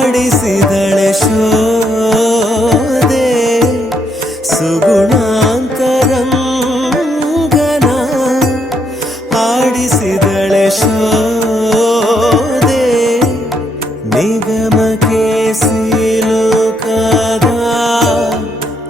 ಆಡಿಸಿದಳೆ ಶೋದೆ. ಸುಗುಣಾಂತರಂಗನ ಆಡಿಸಿದಳೆ ಶೋದೆ. ನಿಗಮ ಕೇಸಿ ಲೋಕದ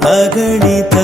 ಅಗಣಿತ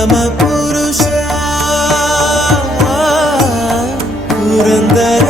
పరమ పురుష ಪುರಂದರ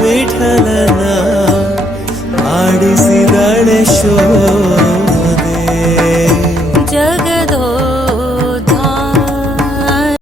ವಿಠಲನ ಆಡಿಸಿದಳೆ ಶೋ